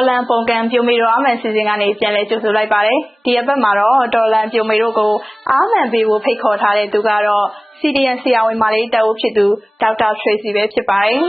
တော်လန်ပုံကံပြိုမေတော်အားမှန်စီစဉ်ကနေပြန်လည်ကြိုဆိုလိုက်ပါတယ်။ဒီအပတ်မှာတော့တော်လန်ပြိုမေတို့ကိုအားမှန်ပေးဖို့ဖိတ်ခေါ်ထားတဲ့သူကတော့ CDN ဆရာဝန်မလေးတက်ဦးဖြစ်သူဒေါက်တာထရေစီပဲဖြစ်ပါတယ်။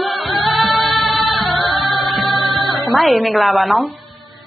အမရေမင်္ဂလာပါနော်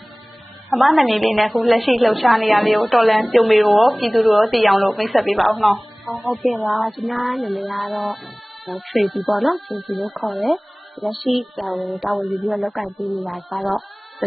။အမနာမည်လေးနဲ့အခုလက်ရှိလှုပ်ရှားနေရလေးကိုတော်လန်ပြိုမေတို့ရောပြည်သူတို့ရောသိအောင်လို့မိတ်ဆက်ပေးပါဦးနော်။ဟုတ်ကဲ့ပါ။ကျမနာမည်ကတော့ Tracy ပေါ့နော်။ Tracy လို့ခေါ်တယ်။လက်ရှိတာဝန်ယူပြီးတော့လုပ်ကိုင်ပေးနေတာကတော့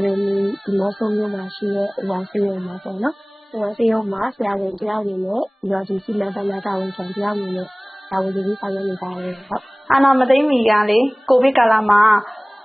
ဒီးမော့ဆိုမြို့မှာရှိတဲ့အိုဝါဆေးရုံမှာပေါ့နော်။အိုဝါဆေးရုံမှာ ဆရာဝန်တယောက်အနေနဲ့ပြီးတော့စီမံဘဏ္ဍာတာဝန်ခံတယောက်အနေနဲ့ တာဝန်ယူပြီး ဆောင်ရွက်နေပါတယ်။အာဏာမသိမ်းမီကလေ ကိုဗစ်ကာလမှာ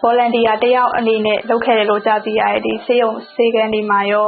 Volunteer တယောက်အနေနဲ့ လုပ်ခဲ့တယ်လို့ ကြားသိရတယ်။ဒီဆေးရုံဆေးခန်းတွေမှာရော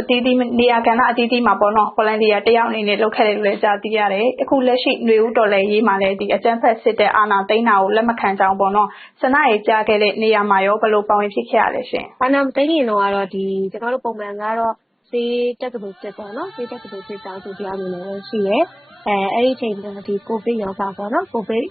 အသီးသီးနေရာကဏ္ဍအသီးသီးမှာပေါ့နော် Volunteer တယောက်အနေနဲ့လုပ်ခဲ့တယ်လို့လည်းကြားသိရတယ်။အခုလက်ရှိနွေဦးတော်လှန်ရေးမှာလည်းအကြမ်းဖက်စစ်တပ်အာဏာသိမ်းတာကိုလက်မခံကြောင်းပေါ့နော်ဆန္ဒတွေပြခဲ့တဲ့နေရာမှာရောဘယ်လိုပါဝင်ဖြစ်ခဲ့ရလဲရှင့်။အာဏာမသိမ်းခင်တုန်းကတော့ကျမတို့ပုံမှန်ကတော့ဆေးတက္ကသိုလ်စစ်ပေါ့နော်။ဆေးတက္ကသိုလ်စစ်ကျောင်းသူတယောက်အနေနဲ့ရှိတယ်။အဲဒီအချိန်မှာကိုဗစ်ရောဂါပေါ့နော်။ကိုဗစ်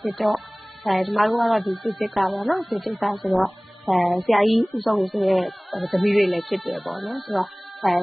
ဖြစ်တော့ကျမတို့ကတော့ဆေးစစ်ကပေါ့နော်။ဆေးစစ်ကဆိုတော့ ဆရာကြီးဦးစောဝေစိုးရဲ့သမီးတွေလည်း ဖြစ်တယ်ပေါ့နော်။ဆိုတော့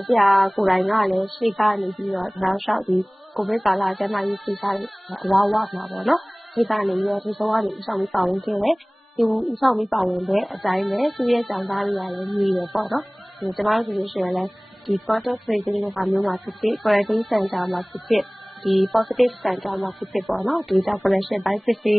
ဆရာကိုယ်တိုင်ကလည်း ရှေ့ကနေပြီးတော့ တောက်လျှောက် ကိုဗစ်ကာလ ကျန်းမာရေးကိစ္စတွေ အဝဝမှာပေါ့နော်။ထိပ်ကနေပြီးတော့ထိပ်ဆုံးကနေ ဦးဆောင်ပြီး ပါဝင်ခဲ့တယ်။သူဦးဆောင်ပြီး ပါဝင်တဲ့အတိုင်းပဲ သူ့ရဲ့ကျောင်းသားတွေကလည်း ညီတယ်ပေါ့နော်။ကျမတို့ဆိုလို့ရှိရင်လည်းဒီ Contact Tracing လိုဟာမျိုးမှာဖြစ်ဖြစ်၊ Quarantine Center မှာဖြစ်ဖြစ်၊ Positive Center မှာဖြစ်ဖြစ်ပေါ့နော်။ Data Collection အပိုင်းဖြစ်စေ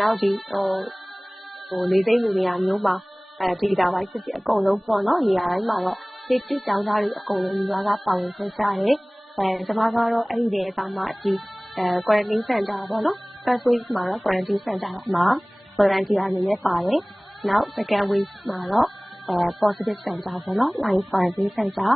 နောက် လေဆိပ်လိုနေရာမျိုးမှာ Data အပိုင်းဖြစ်ဖြစ် အကုန်လုံးပေါ့နော် နေရာတိုင်းမှာတော့ဆေးစစ်ကျောင်းသားတွေ အကုန်လုံးနီးပါးက ပါဝင်ခဲ့ကြတယ်။ကျမကတော့ အဲဒီထဲကမှ Quarantine Center ပေါ့နော်။ First Wave မှာတော့ Quarantine Center မှာ Volunteer အနေနဲ့ပါတယ်။နောက် Second Wave မှာတော့ Positive Center ပေါ့နော်။ Live Quarantine Center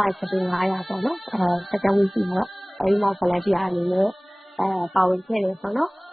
Live ကုတင်၅၀၀ ပေါ့နော်။ Second Wave မှာတော့ အဲဒီမှာ Volunteer အနေနဲ့ ပါဝင်ခဲ့တယ်ပေါ့နော်။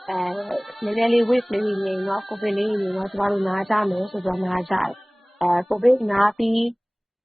နည်းနည်းလေး Wave လေးတွေ ငြိမ်တော့ကိုဗစ်လေးတွေ ငြိမ်တော့ကျမတို့ နားကြမယ်ဆိုပြီးတော့နားကြတယ်။ကိုဗစ်နားပြီး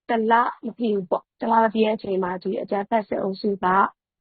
တလမပြည့်ဘူးပေါ့။တလမပြည့်တဲ့အချိန်မှာဒီအကြမ်းဖက်စစ်အုပ်စုက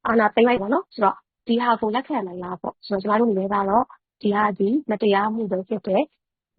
အာဏာသိမ်းလိုက်တယ်ပေါ့နော်။ဆိုတော့ ဒီဟာကို လက်ခံနိုင်လားပေါ့။ဆိုတော့ကျမတို့အနေနဲ့ကတော့ ဒီဟာသည် မတရားမှုပဲဖြစ်တယ်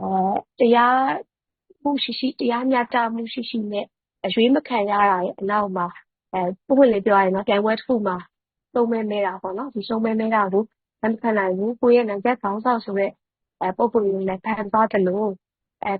။တရားမှုရှိရှိ၊တရားမျှတမှုရှိရှိနဲ့ အရွေးမခံရတာရဲ့အနောက်မှာ ပွင့်ပွင့်လင်းလင်း ပြောရရင်တော့ပြိုင်ပွဲတခုမှာ ရှုံးမဲမဲတာပေါ့နော်။ဒီရှုံးမဲမဲတာကို လက်မခံနိုင်ဘူး။ကိုယ့်ရဲ့နိုင်ငံ့ခေါင်းဆောင်ဆိုတဲ့ ပုဂ္ဂိုလ်တွေကိုလည်း ဖမ်းသွားသလို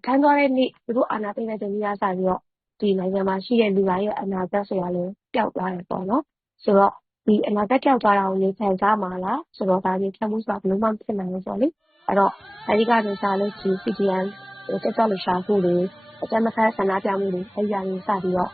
ဖမ်းသွားတဲ့နေ့ သူတို့ အာဏာသိမ်းလိုက်တဲ့နေ့ကစပြီးတော့ ဒီနိုင်ငံမှာရှိတဲ့ လူတိုင်းရဲ့ အနာဂတ်ဆိုတာလည်း ပျောက်သွားတယ်ပေါ့နော်။ဆိုတော့ ဒီအနာဂတ်ပျောက်သွားတာကိုရင်ဆိုင်ကြမှာလားဆိုတော့ရင်ဆိုင်မှုဆိုတာ ဘယ်လိုမှ မဖြစ်နိုင်ဘူးပေါ့လေ။အဲဒီတော့ အဲဒီကနေစလို့ CDM တက်ကြွလှုပ်ရှားမှုတွေ အကြမ်းမဖက်ဆန္ဒပြမှုတွေ အဲဒီကနေ စပြီးတော့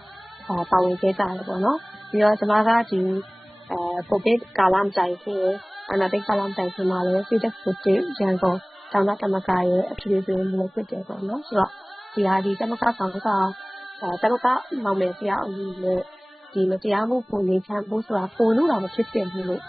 ပါဝင်ခဲ့ကြတယ်ပေါ့နော်။ပြီးတော့ ကျမက ဒီ ကိုဗစ်ကာလ မတိုင်ခင် အာဏာသိမ်းကာလ မတိုင်ခင်မှာလည်းဆေးတက္ကသိုလ်1ရန်ကုန်ကျောင်းသားသမဂ္ဂရဲ့ အထွေထွေအတွင်းရေးမှူးလည်း ဖြစ်တယ်ပေါ့နော်။ဆိုတော့ ဒီဟာသမဂ္ဂခေါင်းဆောင် သမဂ္ဂနာမည်တယောက်အနေနဲ့ ဒီမတရားမှုကိုငြိမ်းချမ်းဖို့ဆိုတာ ပိုလို့တောင် မဖြစ်သင့်ဘူးလို့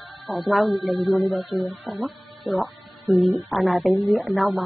ကျမတို့အနေနဲ့ ရိုးရိုးလေးပဲ တွေးတယ်ပေါ့နော်။ဆိုတော့ ဒီအာဏာသိမ်းပြီးအနောက်မှာ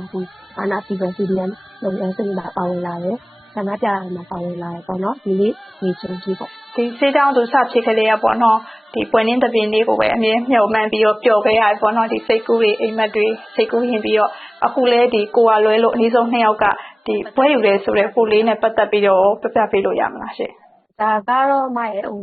အာဏာဖီဆန် CDM လုပ်ငန်းစဉ်တွေမှာ ပါဝင်လာတယ်။ဆန္ဒပြတာတွေမှာ ပါဝင်လာတယ်ပေါ့နော်။ဒီနေ့နေ့အထိပေါ့။ဒီဆေးကျောင်းသူ စဖြစ်ကလေးကပေါ့နော် ဒီပွင့်လင်းသဘင်လေးကိုပဲအမြဲမျှော်မှန်းပြီးတော့ပျော်ခဲ့ရတယ်ပေါ့နော်ဒီစိတ်ကူးတွေအိမ်မက်တွေစိတ်ကူးရင်ပြီးတော့အခုလဲဒီကိုကလွဲလို့အနည်းဆုံးနှစ်ယောက်ကဒီပွဲယူတယ်ဆိုတဲ့ဟိုလေးနဲ့ပတ်သက်ပြီးတော့ပြပြပေးလို့ရမလားရှင့်။ဒါကတော့မရဲ့ဟို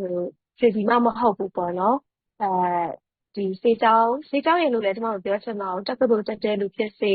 ဖြည့်စီမှမဟုတ်ဘူးပေါ့နော်။အဲဒီစေးကြောင်းစေးကြောင်းရေလို့လည်းကျွန်တော်တို့ပြောချင်တာတက္ကသိုလ်တက်တဲ့လူဖြစ်စေ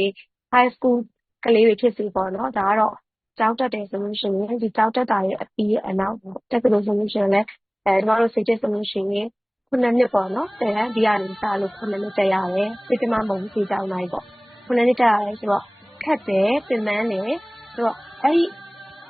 high school ကလေးတွေဖြစ်စေပေါ့နော်ဒါကတော့ကျောင်းတက်တယ်ဆိုလို့ရှိရင်ဒီကျောင်းတက်တာရဲ့အပြီးအနောက်ပေါ့တက္ကသိုလ်ဆိုလို့ရှိရင်လည်းအဲကျွန်တော်တို့စိတ်တက်ဆိုလို့ရှိရင်ခု နှစ်နှစ်ပေါ့နော်တယ်ဟန်ဒီကနေစလို့ခုနှစ်နှစ်တက်ရတယ်ပြစ်တမမဟုတ်ဘူးစေးကြောင်းတိုင်းပေါ့ခုနှစ်နှစ်တက်ရတယ်ဆိုတော့ခက်တယ်ပြင်ပန်းတယ်ဆိုတော့အဲဒီ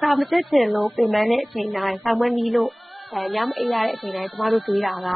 စာမတက်ချင်လို့ပြင်ပန်းတဲ့အချိန်တိုင်းဆောင်းမွေးနီးလို့အဲညမအိပ်ရတဲ့အချိန်တိုင်းကျမတို့တွေးတာက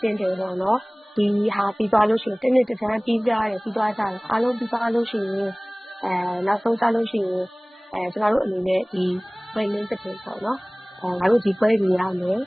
ကျင်းတယ်ပေါ့နော်ဒီဟာပြီးသွားလို့ရှိရင်တစ်နှစ်တစ် tháng ပြီးကြတယ်ပြီးသွားကြတယ်အားလုံးပြီးသွားလို့ရှိရင်အဲနောက်ဆုံးကြလို့ရှိရင်အဲကျမတို့အနေနဲ့ဒီပွဲလင်းတစ်ပြင်ပေါ့နော်အဲငါတို့ဒီပွဲတွေရမယ်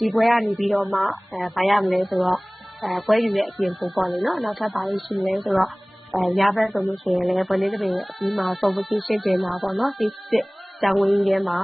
ဒီပွဲကနေပြီးတော့မှအဲဘာရမလဲဆိုတော့အဲပွဲယူရဲ့အပြင်ပုံပေါ့လေနော် နောက်ထပ်ပါလို့ရှိလဲဆိုတော့အဲရဘက်ဆိုလို့ရှိရင်လည်းပွဲလင်းတစ်ပြင်အပြီးမှာ convocation တင်တာပေါ့နော်ဒီစစ်ကျောင်းဝင်းကြီးထဲမှာ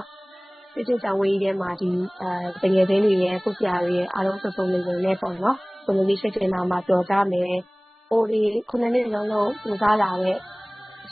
စစ်စစ်ကျောင်းဝင်းကြီးထဲမှာဒီအဲတကယ်ချင်းတွေရဲ့ကိုဆရာတွေရဲ့အားလုံးစုံစုံလင်လင်နဲ့ပေါ့နော် communication တင်တာမှာ ပြောကြမယ်။ဟိုဒီခုနှစ်နှစ်လုံးလုံးစူးစမ်းလာတဲ့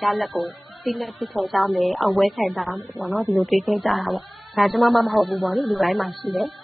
ရလဒ်ကိုသိလက်ဖြစ်ခေါ်ကြမယ်။အောင်ပွဲခံကြမယ်ပေါ့နော်။ဒီလိုတွေးခဲ့ကြတာပေါ့။ဒါ ကျမမှ မဟုတ်ဘူးပေါ့လေ။လူတိုင်းမှာရှိတယ်။အဲ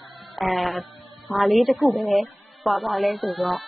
ဘာလေးတစ်ခုပဲ ကွာသွားလဲဆိုတော့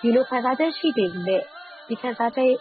ဒီလိုခံစားချက်ရှိပေမဲ့ဒီခံစားချက်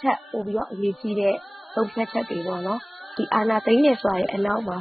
ထက် ပိုပြီးတော့ အရေးကြီးတဲ့ ဆုံးဖြတ်ချက်တွေပေါ့နော်။ဒီအာဏာသိမ်းတယ်ဆိုတာရဲ့ အနောက်မှာ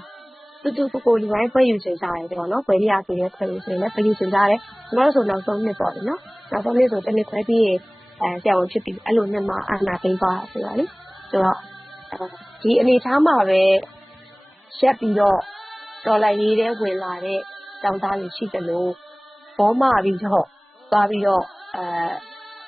တူတူကိုကိုလူတိုင်းဖွဲ့ယူချင်ကြတယ်ပေါ့နော်။ပွဲရဆိုတဲ့ဖွဲ့ယူချင်တယ်ဖွဲ့ယူချင်ကြတယ်။ကျမတို့ဆို နောက်ဆုံးနှစ်ပေါ့လေနော်။နောက်ဆုံးနှစ်ဆိုတစ်နှစ်ခွဲပြီးရင်အဲဆရာဝန်ဖြစ်ပြီးအဲ့လိုနှစ်မှာ အာဏာသိမ်းသွားတာဆိုတော့လေ ဆိုတော့ ဒီအနေအထားမှာပဲရက်ပြီးတော့ တော်လိုက်ရေးတဲ့ဝင်လာတဲ့ တောင်သားတွေ ရှိတယ်လို့ဘောမပြီးတော့ သွားပြီးတော့အဲ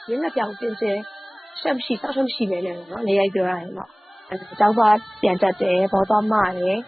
ရင်းလက်ပြောင်တင်တင်ရှက်မရှိစောက်မရှိပဲနဲ့နော်နေရိုက်ပြောရရင်တော့အဲတောင်သားပြန်တက်တယ် ဘောသွားမတယ်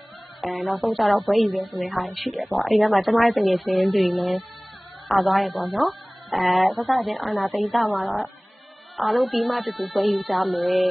အဲနောက်ဆုံးကျတော့ ဘွဲယူတယ်ဆိုတဲ့ဟာရှိတယ်ပေါ့ အဲ့ဒီမှာ ကျမရဲ့တကယ်စင်းတွေလည်းအားသွားရပေါ့နော်အဲဆက်ဆက်ချင်း အာနာသိမ်းကြမှာတော့ အားလုံးပြီးမှတူတူ ဘွဲယူကြမယ်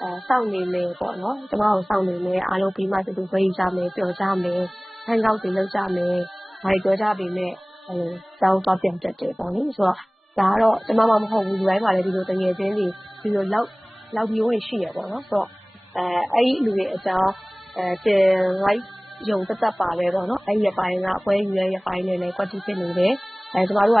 အဲစောင့်နေမယ်ပေါ့နော် ကျမတို့စောင့်နေမယ် အားလုံးပြီးမှတူတူ ဘွဲယူကြမယ် ပျော်ကြမယ်ဟန်ကောက်တွေ လုပ်ကြမယ် ဘာတွေပြောကြပေမဲ့အဲကျောင်းသွားပြန်တက်တယ်ပေါ့နိဆိုတော့ဒါကတော့ ကျမမှမဟုတ်ဘူး လူတိုင်းမှာလည်းဒီလိုတငယ်ချင်းတွေ ဒီလိုလောက်လောက်မျိုးတွေ ရှိရပေါ့နော်ဆိုတော့ အဲအဲ့ဒီလူတွေအကြောင်းအဲတင်လိုက်ယုံတက်တက်ပါပဲပေါ့နော်အဲ့ဒီရပိုင်းကအပွဲယူရဲ့ရပိုင်းနဲ့လည်း ကွက်တီဖြစ်နေတယ်အဲကျမတို့က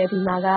လည်း ဒီမှာက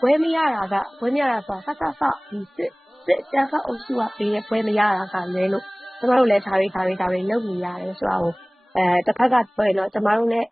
ပွဲမရတာကပွဲမရတာဆိုတာဆက်ဆက်ဆက်ဒီစစ်စစ်ကျန်းဖတ်အုပ်စုကပေးတဲ့ ပွဲမရတာကလည်းလို့ ကျမတို့လည်းဒါတွေဒါတွေဒါတွေ လုပ်နေရတယ်ဆိုတာကိုအဲတစ်ဖက်ကပြောရင်တော့ ကျမတို့လည်းအဲ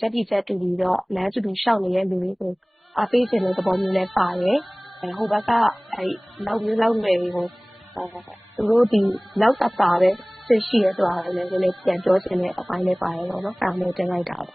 ရက်တီချက်တူပြီးတော့ လမ်းတူတူရှောက်နေတဲ့ လူတွေကိုအပေးခြင်းတဲ့ သဘောမျိုးလည်းပါတယ်အဲဟိုဘက်ကအဲလောက်မျိုးလောက်မယ်ကိုအဲသူတို့ဒီလောက်တတာပဲသိရှိရဆိုတာလည်းလည်း ပြန်ပြောခြင်းတဲ့အပိုင်းလေးပါတယ်တော့နော် အဲ့ဒါမျိုးတင်လိုက်တာပါ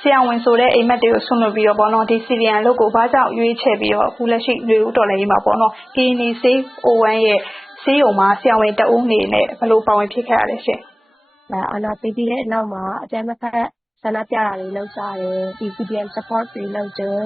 ဆရာဝန်ဆိုတဲ့ အိမ်မက်တွေကိုဆွလွတ်ပြီးတော့ပေါ့နော်ဒီ CDN လို့ကို ဘာကြောင့်ရွေးချယ်ပြီးတော့ အခုလက်ရှိလူဦးတော်လည်းရေးမှာပေါ့နော် Kidney Save O1 ရဲ့ ဆေးရုံမှာ ဆရာဝန်တဦးအနေနဲ့ ဘယ်လို ပါဝင်ဖြစ်ခဲ့ရလဲရှင်။အဲအာနာသိပြီးတဲ့အနောက်မှာ အကြမ်းမဖက် ဆန္ဒပြတာတွေ လုပ်ကြတယ်ဒီ CDN support တွေ လုပ်တယ်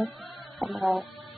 အဲ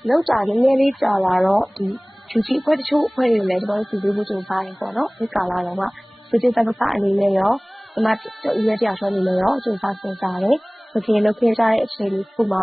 လောက်တာ နည်းနည်းလေးကြာလာတော့ဒီယူချီအဖွဲ့ တချို့အဖွဲ့တွေလည်း ကျွန်တော်တို့စီစဉ်ဖို့ ကြိုးစားတယ်ပေါ့နော်ဒီကာလာတော့မှစုချင်းသက်သာအနေနဲ့ရောဒီမှာတူရဲတရားဆွဲနေလို့ရော ကြိုးစားစဉ်းစားတယ်။တကယ်လုပ်ခဲ့ကြတဲ့ အချိန်လေးခုမှ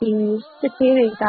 ဒီစစ်သေးတွေက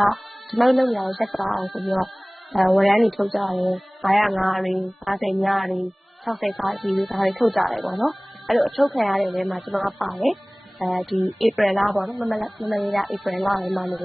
ကျွန်တော်လုပ်ရအောင်ဆက်ပါအောင်ဆိုပြီးတော့အဲဝရမ်းတွေ ထုတ်ကြတယ်။905တွေ50ညတွေ60ကားကြီးတွေ ဒါတွေ ထုတ်ကြတယ်ပေါ့နော်။အဲ့လို အထုတ်ခံရတဲ့နေရာမှာ ကျွန်တော်ပါတယ်။ အဲဒီ April လပေါ့နော် မမလမမလေးက April လထဲမှာလည်း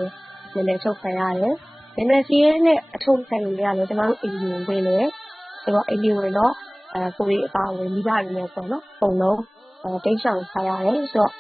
နည်းနည်းထုတ်ခံရတယ်။နည်းနည်းစီးရဲနဲ့ အထုတ်ခံရရတယ်ကျွန်တော်တို့ အိမ်ဝင်ဝင်လေဆိုတော့ အိမ်ဝင်တော့အဲကိုရီအပါဝင် မိဘတွေနဲ့ပေါ့နော်ပုံလုံးအဲတိတ်ဆောင်ထားရတယ် ဆိုတော့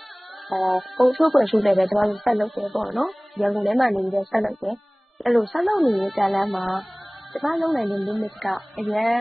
အဲပုံချိုးပွင့်ချိုးလည်းပဲ ကျွန်တော်ဆက်လုပ်တယ်ပေါ့နော် ရန်ကုန်ထဲမှာနေပြီးဆက်လုပ်တယ် အဲ့လို ဆက်လုပ်နေတဲ့ ကာလမှာ ကျွန်တော်လုပ်နိုင်တဲ့ limit က အရင်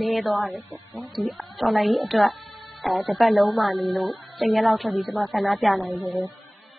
နေသွားတယ်ပေါ့နော် ဒီ online အတွက်အဲ တစ်ပတ်လုံးမှနေလို့တရက်လောက်ထွက်ပြီး ကျွန်မဆန္ဒပြနိုင်တယ်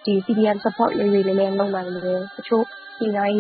ဒီ CDM support လေးတွေလည်းလုပ်နိုင်တယ် တချို့ဒီတိုင်း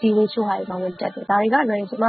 ဒီဝေးချိုးဟာတွေပါဝင်တက်တယ် ဒါတွေကလည်းကျွန်မ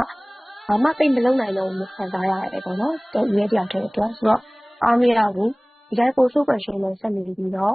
ဘာမှ သိမလုပ်နိုင်တော့ဘူးခံစားရတယ်ပေါ့နော်တော်ရဲတရားတဲ့အတွက် ဆိုတော့ အားမရဘူး ဒီတိုင်း ကိုစုပ်ပရှင်နဲ့ဆက်နေပြီးတော့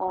အဲ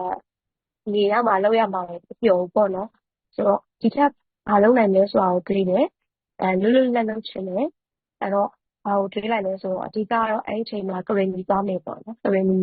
နေရမှာလောက်ရမှာပဲပြောပေါ့နော် ဆိုတော့ ဒီထက် ဘာလုပ်နိုင်လဲဆိုတာကို တွေးတယ်အဲလွတ်လွတ်လပ်လပ်ချင်တယ် အဲ့တော့ ဘာကိုတွေးလိုက်လဲဆိုတော့ အဓိကတော့ အဲ့ဒီအချိန်မှာ currency သွားမယ်ပေါ့နော် currency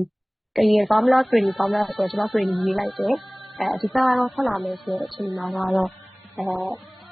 ကရင် formula currency formula ဆိုတော့ ကျွန်တော် currency ရေးလိုက်တယ်အဲအဓိကတော့ဆက်လာမယ်ဆိုတဲ့အချိန်မှာကတော့အဲ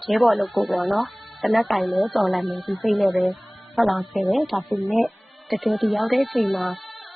ရဲဘော်လုပ်ကိုပေါ့နော်တနက်ကင်လဲတော်လိုက်မယ် ဒီစိတ်နဲ့ပဲဆက်လာခဲ့တယ် ဒါပေမဲ့ တကယ်ဒီရောက်တဲ့အချိန်မှာ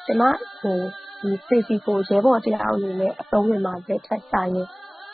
ကျမဟိုဒီ safety ကို ရဲဘော်တရားအနေနဲ့ အသုံးဝင်မှာပဲထက်ဆိုင်ရင်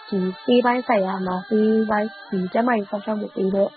ဒီအေးပိုင်းဆိုင်ရာမှာအေးပိုင်းဒီကျမကြီးဆောက်ရှောက်မှုပေးတဲ့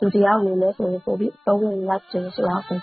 လူတရားအနေနဲ့ဆိုရင်ပိုပြီးအသုံးဝင်လိုက်ခြင်းဆိုတာကို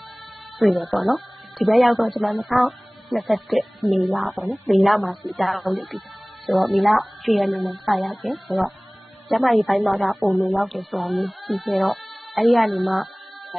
တွေ့ရတော့နော်ဒီဘက်ရောက်တော့ကျမ2021မေလပေါ့နော်မေလမှာစီတာအောင်လုပ်ပြီးဆိုတော့မေလ3ရက်နေ့မှာစရခဲ့ဆိုတော့ကျမကြီးပိုင်းမှာကပုံလို့ရောက်တယ်ဆိုတာမျိုးပြီးခဲ့တော့အဲ့ဒီကနေမှ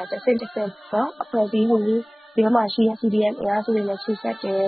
တစ်ဆင့်တစ်ဆင့်တော့အဖွဲ့အစည်းဝင်ပြီးဒီမှာရှိတဲ့ CDM အင်အားစုတွေနဲ့ချိတ်ဆက်တယ်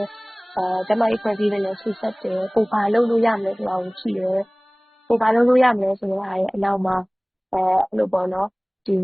အဲကျမရေးဖွဲ့စည်းတွေနဲ့ချိတ်ဆက်တယ်ကိုဘာလုပ်လို့ရမလဲဆိုတာကိုကြည့်တယ်ကိုဘာလုပ်လို့ရမလဲဆိုတော့အဲအနောက်မှာအဲအဲ့လိုပေါ့နော် ဒီ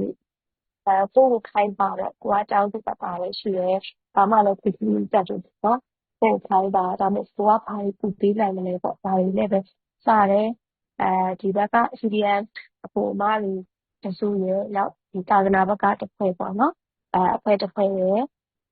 အဲကိုကိုခိုင်းပါတော့ ကိုကတောင်းတပါပဲရှိရဲဘာမှလည်းဖြစ်ပြီးတက်တယ်နော်ကိုခိုင်းပါ ဒါမှမဟုတ်ကိုကဘာပူပေးနိုင်မလဲပေါ့ ဒါတွေလည်းပဲ စတယ်အဲဒီဘက်က CDM အပေါ်မှာတစုရရောက်ဒီတာသနာဘက်ကတစ်ဖွဲ့ပေါ့နော်အဲအဖွဲ့တစ်ဖွဲ့ရယ်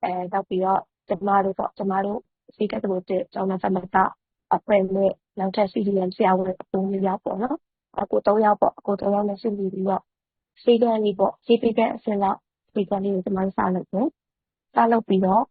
အဲနောက်ပြီးတော့ ကျမတို့ပေါ့ကျမတို့စီကတ်တို့တဲ့ကျောင်းသားသမဂ္ဂအဖွဲ့နဲ့ နောက်ထပ် CDM ဆရာဝန်အပုံမျိုးရောက်ပေါ့နော် အကို ၃ ယောက်ပေါ့အကို၃ယောက်နဲ့ရှင်းပြီးပြီး တော့စီကံလေးပေါ့စီပီကန်အစင်လောက် ဆေးခန်းလေးကို ကျမတို့ စလုပ်တယ်။စလုပ်ပြီးတော့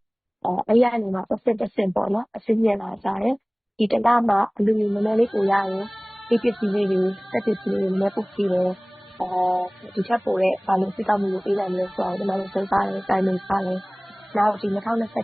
အဲဒီကနေမှ တဆင့်တဆင့်ပေါ့နော် အဆင့်မြင့်လာကြတယ်။ဒီတလမှာ အလှူငွေ နည်းနည်းလေး ပိုရရင်ဆေးပစ္စည်းလေးတွေ၊စက်ပစ္စည်းလေးတွေ နည်းနည်းပိုပေးတယ်။ဒီထက်ပိုတဲ့ ဘာလို့ကုသမှုတွေ ပေးနိုင်မလဲဆိုတာကို ကျမတို့ စဉ်းစားတယ်၊တိုင်ပင်ထားတယ်။နောက် ဒီ ၂၀၂၁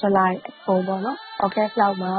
ဇူလိုင်အကုန်ပေါ့နော်၊သြဂုတ်လောက်မှာ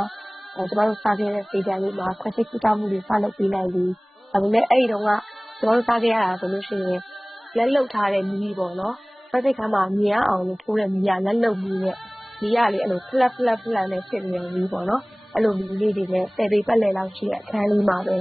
ကျမတို့ စခဲ့တဲ့ ဆေးခန်းလေးမှာ ခွဲစိတ်ကုသမှုတွေ စလုပ်ပေးနိုင်ပြီ။ဒါပေမဲ့အဲဒီတုန်းက ကျမတို့စခဲ့ရတာဆိုလို့ရှိရင်လက်လုပ်ထားတဲ့မီးပေါ့နော်။ခွဲစိတ်ခန်းမှာမြင်ရအောင်လို့ထိုးတဲ့မီးကလက်လုပ်မီးနဲ့မီးကလေအဲ့လိုဖလပ်ဖလပ်ဖလပ်နဲ့ဖြစ်နေတဲ့မီးပေါ့နော်။အဲ့လိုမီးလေးတွေနဲ့၁၀ပေပတ်လည်လောက်ရှိတဲ့အခန်းလေးမှာပဲ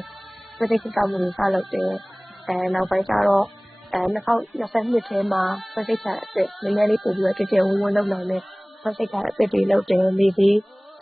ခွဲစိတ်ကုသမှုတွေစလုပ်တယ်။နောက်ပိုင်းကျတော့၂၀၂၂ထဲမှာခွဲစိတ်ခန်းအသစ်နည်းနည်းလေးပိုပြီးတော့ကျယ်ကျယ်ဝန်းဝန်းလုပ်နိုင်မယ့်ခွဲစိတ်ခန်းအသစ်တွေလုပ်တယ်။လေဆေး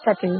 စက်တွေ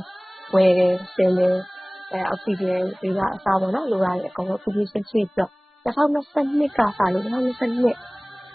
ဝယ်တယ်၊ဆင်တယ်။အောက်ဆီဂျင်တွေကအစပေါ့နော်လိုတာတွေအကုန်လုံးဖြည့်ဖြည့်စစ်ဆေးပြီးတော့ ၂၀၂၂ ကစလို့ ၂၀၂၂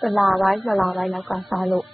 တလပိုင်း၊၂လပိုင်းလောက်ကစလို့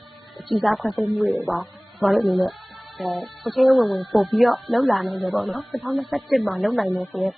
ကျည်စားခွဲစိတ်မှုတွေပါ ကျမတို့အနေနဲ့ ထဲထဲဝင်ဝင် ပိုပြီးတော့ လုပ်လာနိုင်တယ်ပေါ့နော်။၂၀၂၁ မှာ လုပ်နိုင်တယ်ဆိုတဲ့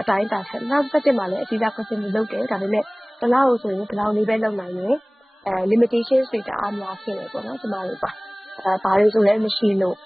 အတိုင်းအတာထက် ၂၀၂၁ မှာလည်း ကျည်စားခွဲစိတ်မှုလုပ်တယ်။ဒါပေမဲ့တလကိုဆိုရင်ဒီလောက်လေးပဲ လုပ်နိုင်တယ်။ limitations တွေ တအားများခဲ့တယ်ပေါ့နော် ကျမတို့မှာ။ဘာတွေဆိုလဲမရှိလို့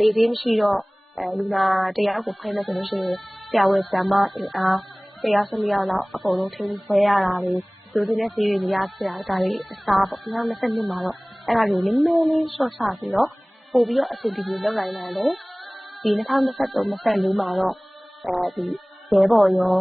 လေဆေးမရှိတော့ လူနာတယောက်ကို ခွဲမယ်ဆိုလို့ရှိရင် ဆရာဝန်၊ဆရာမအင်အား ၁ယောက် ၁၂ ယောက်လောက် အကုန်လုံး ထိန်းပြီးခွဲရတာတွေ၊လိုချင်တဲ့ ဆေးတွေ မရဖြစ်တာဒါတွေအစားပေါ့။၂၀၂၂ မှာတော့ အဲဒါတွေကို နည်းနည်းလေး လျှော့ချပြီးတော့ ပိုပြီးတော့ အဆင်ပြေပြေ လုပ်နိုင်လာတယ်။ဒီ ၂၀၂၃-၂၄ မှာတော့ ရဲဘော်ရော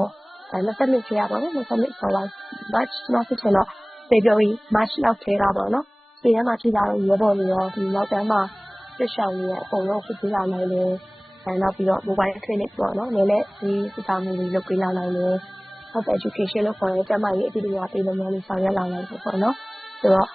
၂၂ ထဲကပေါ့နော်၂၂အစောပိုင်းမတ်ကျမဖြစ်ချင်တော့ဖေဖော်ဝါရီ၊မတ်လောက်ထဲကပေါ့နော် ရှေ့တန်းမှာထိထားတဲ့ ရဲဘော်တွေရောဒီနောက်တန်းမှာ စစ်ရှောင်တွေရော အကုန်လုံးကုပေးလာနိုင်တယ်။ နောက်ပြီးတော့ Mobile Clinic ပေါ့နော်နယ်လှည့်ဆေးကုသမှုတွေ လုပ်ပေးလာနိုင်တယ်။ Health Education လို့ခေါ်တဲ့ ကျန်းမာရေး အသိပညာပေးလုပ်ငန်းတွေ ဆောင်ရွက်လာနိုင်တယ်ပေါ့နော်။ဆိုတော့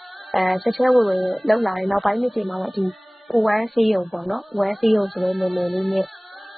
ချက်ချင်းဝင်ဝင် လုပ်လာတယ်။နောက်ပိုင်းနှစ်တွေမှာတော့ဒီ O1 ဆေးရုံပေါ့နော်။ O1 ဆေးရုံဆိုတဲ့ နာမည်လေးနဲ့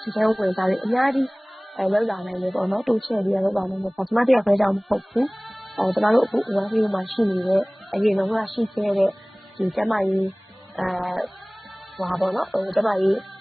ချက်ချင်းဝင်တာတွေ အများကြီး လုပ်လာနိုင်တယ်ပေါ့နော်။တိုးချဲ့ပြီးတော့ လုပ်လာနိုင်တယ်။ကျမ တယောက်တည်းကြောင့် မဟုတ်ဘူး။ကျမတို့ အခု O1 ဆေးရုံမှာ ရှိနေတဲ့ အရင်တုန်းက ရှိခဲ့တဲ့ ကျန်းမာရေး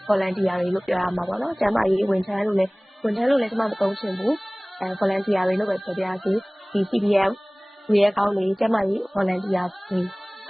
Volunteer တွေလို့ ပြောရမှာပေါ့နော်။ကျန်းမာရေးဝန်ထမ်းလို့လည်းဝန်ထမ်းလို့လည်း ကျမ မသုံးချင်ဘူး။ Volunteer တွေလို့ပဲ ပြောပါရစေ။ဒီ CDM သူရဲကောင်းတွေ၊ကျန်းမာရေး Volunteer တွေ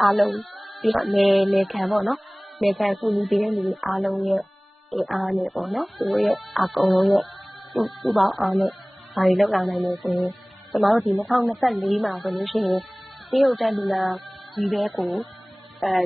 အားလုံး ပြီးတော့ နယ်ခံပေါ့နော်။နယ်ခံကူညီပေးတဲ့လူတွေ အားလုံးရဲ့ အင်အားနဲ့ပေါ့နော်။သူတို့ရဲ့အကုန်လုံးရဲ့ စုပေါင်းအားနဲ့ဒါတွေလုပ်လာနိုင်တယ်ဆိုရင် ကျမတို့ ဒီ ၂၀၂၄ မှာဆိုလို့ရှိရင် ဆေးရုံတက်လူနာချည်းပဲကို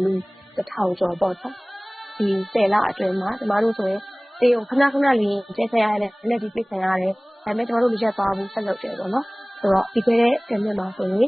လူ ၁,၀၀၀ ကျော်ပေါ့နော်။ ဒီ၁၀လအတွင်းမှာ ကျမတို့ဆိုရင် ဆေးရုံ ခဏခဏ လေယာဉ်တက်ခဲ့ရတယ်။လက်နက်ကြီး ပစ်ခံရတယ်။ဒါပေမဲ့ ကျမတို့ မရပ်သွားဘူး ဆက်လုပ်တယ်ပေါ့နော်။ဆိုတော့ ပြီးခဲ့တဲ့၁၀နှစ်မှာဆိုရင်၁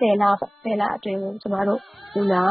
၀လပေါ့၁၀လအတွင်းကျမတို့လူနာ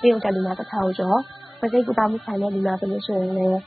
ဆေးရုံတက်လူနာ၁,၀၀၀ကျော်။ခွဲစိတ်ကုသမှုခံတဲ့ လူနာဆိုလို့ရှိရင်လည်း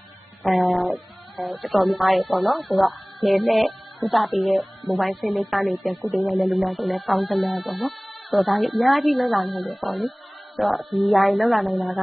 တော်တော်များတယ်ပေါ့နော်။ဆိုတော့ နယ်လှည့်ကုသပေးတဲ့ Mobile Clinic ကနေ ပြန်ကုပေးနိုင်တဲ့ လူနာဆိုလည်း သောင်းဂဏန်းပေါ့နော်။ဆိုတော့ ဒါတွေ အများကြီး လုပ်လာနိုင်တယ်ပေါ့လေ။ဆိုတော့ ဒီဟာတွေ လုပ်လာနိုင်တာက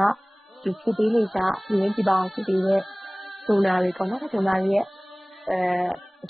ဒီကုပေးနေကျပြည်တွင်းပြည်ပကကုပေးတဲ့ Donor တွေပေါ့နော်။ Donor တွေရဲ့ အ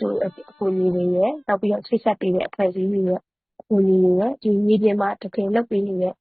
ကူအညီတွေရယ်၊နောက်ပြီးတော့ ချိတ်ဆက်ပေးတဲ့ အဖွဲ့အစည်းတွေရဲ့ အကူအညီတွေရယ်၊ဒီမြေပြင်မှာ တကယ်လုပ်ပေးနေတဲ့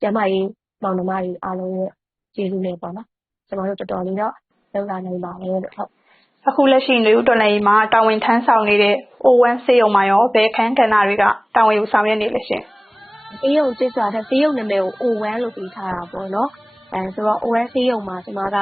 ကျန်းမာရေးမောင်နှမတွေ အားလုံးရဲ့ ကျေးဇူးနဲ့ပေါ့နော်။ကျမတို့ တော်တော်လေးတော့ လုပ်လာနိုင်ပါတယ်လို့။အခုလက်ရှိ နွေဦးတော်လှန်ရေးမှာ တာဝန်ထမ်းဆောင်နေတဲ့ O1 ဆေးရုံမှာရော ဘယ်အခန်းကဏ္ဍတွေက တာဝန်ယူဆောင်ရွက်နေလဲရှင့်။ဆေးရုံသစ်ဆိုတာထက် ဆေးရုံနာမည်ကို O1 လို့ ပေးထားတာပေါ့နော်။ ဆိုတော့ O1 ဆေးရုံမှာ ကျမက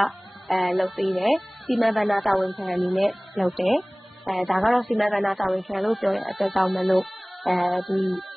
လုပ်ပေးတယ်။စီမံဘဏ္ဍာတာဝန်ခံအနေနဲ့ လုပ်တယ်။ဒါကတော့ စီမံဘဏ္ဍာတာဝန်ခံလို့ ပြောတဲ့အတွက်ကြောင့်မို့လို့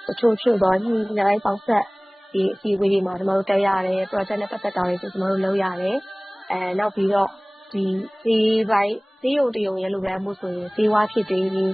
တချို့တချို့သော ညှိနှိုင်းပေါင်းစပ်အစည်းအဝေးတွေမှာ ကျမတို့ တက်ရတယ်။ပရော်ဂျက်နဲ့ ပတ်သက်တာတွေကို ကျမတို့ လုပ်ရတယ်။နောက်ပြီးတော့ဒီဆေးပိုင်း ဆေးရုံတရုံရဲ့လုပ်ငန်းမှုဆိုရင် ဆေးဝါးဖြစ်တည်ရေး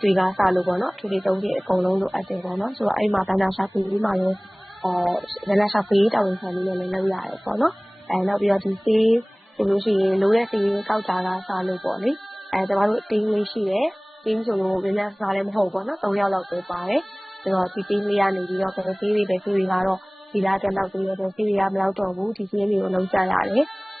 တွေက စလို့ပေါ့နော်။အထွေထွေသုံးဖြစ်အကုန်လုံး လိုအပ်တယ်ပေါ့နော်။ဆိုတော့ အဲဒီမှာ ဘဏ္ဍာရှာဖွေရေးမှာလည်း ဘဏ္ဍာရှာဖွေရေး တာဝန်ခံအနေနဲ့လည်း လုပ်ရတယ်ပေါ့နော်။နောက်ပြီးတော့ဒီဆေးဆိုလို့ရှိရင် လိုတဲ့စာရင်းကောက်တာက စလို့ပေါ့လေ။ကျမတို့ Team လေးရှိတယ်။ Team ဆိုလို့ များများစားစားလည်း မဟုတ်ဘူးပေါ့နော်။၃ ယောက်လောက်ပဲပါတယ်။ဆိုတော့ ဒီ Team လေးကနေပြီးတော့ ဘယ်ဆေးတွေ ဘယ်ဆေးတွေကတော့ ဒီလအတွက် လောက်သေးတယ်။ဘယ်ဆေးတွေက မလောက်တော့ဘူး။ဒီစာရင်းတွေကို လုပ်ကြရတယ်။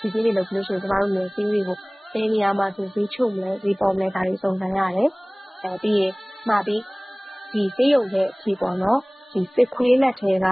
ဒီစာရင်းတွေ လုပ်ပြီးလို့ရှိရင် ကျမတို့လည်းဆေးတွေကို ဘယ်နေရာမှာ ဈေးချိုမလဲ၊ဈေးပေါမလဲ ဒါတွေ စုံစမ်းရတယ်။ပြီးရင်မှာပြီးဒီဆေးရုံထဲအထိပေါ့နော်။ဒီ စစ်ခွေးလက်ထဲက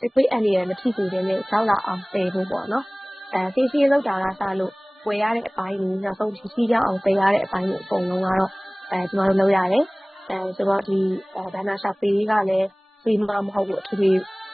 စစ်ခွေးအန္တရာယ်မထိစေဘဲနဲ့ ရောက်လာအောင် သယ်ဖို့ပေါ့နော်။ဆေးစာရင်းလုပ်တာကစလို့ ဝယ်ရတဲ့အပိုင်းတွေ နောက်ဆုံးပစ္စည်းရောက်အောင် သယ်ရတဲ့အပိုင်းတွေ အကုန်လုံးကတော့ ကျမတို့ လုပ်ရတယ်။ဆိုတော့ဒီဘဏ္ဍာရှာဖွေရေးကလည်းဆေးမှမဟုတ်ဘူး။အထွေထွေ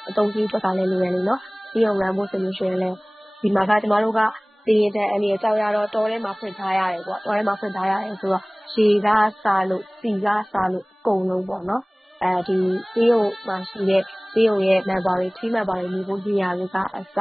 အသုံးစရိတ်အတွက်ကလည်း လိုတယ်လေနော်။ဆေးရုံရမ်းဖို့ ဆိုလို့ရှိရင်လည်း ဒီမှာက ကျမတို့က လေယာဉ်ဒဏ်အန္တရာယ် ကြောက်ရတော့ တောထဲမှာ ဖွင့်ထားရတယ်ပေါ့။တောထဲမှာ ဖွင့်ထားရတယ်ဆိုတော့ ရေကစလို့ ဆီကစလို့ အကုန်လုံးပေါ့နော်။ အဲဒီဆေးရုံမှာရှိတဲ့ဆေးရုံရဲ့ member တွေ team member တွေ နေဖို့နေရာတွေကအစ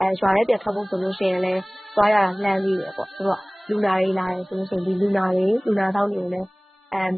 အဲရွာထဲပြန်ထွက်ဖို့ဆိုလို့ရှိရင်လည်း သွားရတာလှမ်းသေးတယ်ပေါ့။ဆိုတော့ လူနာတွေလာတယ်ဆိုလို့ရှိရင်ဒီလူနာတွေ လူနာဆောင်တွေကိုလည်းအမ်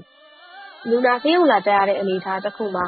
လူနာဆေးရုံလာတက်ရတဲ့ အနေအထားတစ်ခုမှာ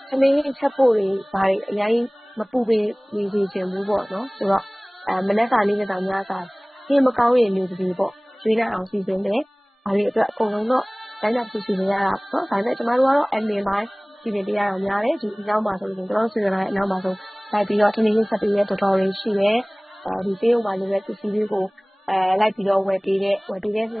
သမီးချက်ဖို့တွေ ဘာတွေအရင်မပူပေနေစေချင်ဘူးပေါ့နော် ဆိုတော့အဲမနေ့ကနေ့ကတောင်ညစာဒီမကောင်းရင် နေပြီပေါ့ ကျွေးနိုင်အောင် စီစဉ်တယ်ဘာတွေအတွက် အကုန်လုံးတော့ တိုင်းတာစီစဉ်ရတာပေါ့ဒါပေမဲ့ကျမတို့ကတော့ admin ပိုင်းစီစဉ်ပေးရတာများတယ်ဒီအနောက်မှာဆိုရင်ကျွန်တော်စီစဉ်ရတဲ့အနောက်မှာဆိုလိုက်ပြီးတော့တနင်္ဂနွေဆက်ပေးတဲ့တော်တော်တွေရှိတယ်အဲဒီဆေးရုံမှာလိုတဲ့ပစ္စည်းတွေကိုအဲလိုက်ပြီးတော့ဝယ်ပေးတဲ့ဝယ်ပေးတဲ့ဆို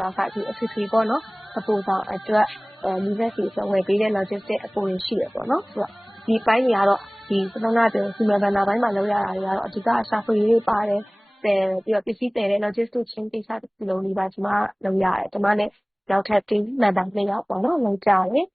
တာကဒီ accessory ပေါ့နော်အပူဆောင်အတွက်အဲ university ဆိုဝယ်ပေးတဲ့ logistic အပေါ်တွေရှိရပေါ့နော်ဆိုတော့ဒီပိုင်းတွေကတော့ဒီစနနာတဲ့စီမံဘဏ္ဍာပိုင်းမှာလုပ်ရတာတွေကတော့အဓိကရှာဖွေရေးပါတယ်တယ်ပြီးတော့ပစ္စည်းတယ်တဲ့ logistic chain ကိစ္စတစ်ခုလုံးဒီပါဒီမှာလုပ်ရတယ်ဒီမှာနဲ့ နောက်ထပ် team member နှစ်ယောက်ပေါ့နော် လုပ်ကြတယ်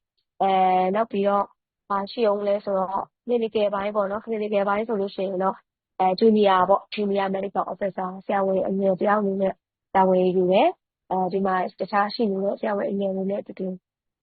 အဲနောက်ပြီးတော့ဟာရှိအောင်လဲဆိုတော့ clinical ဘိုင်းပေါ့နော် clinical ဘိုင်းဆိုလို့ရှိရင်တော့အဲ junior ပေါ့ junior medical officer ဆရာဝန်အငယ်တယောက်အနေနဲ့ တာဝန်ယူတယ်အဲဒီမှာ တခြားရှိနေတဲ့ ဆရာဝန်အငယ်တွေနဲ့တူတူ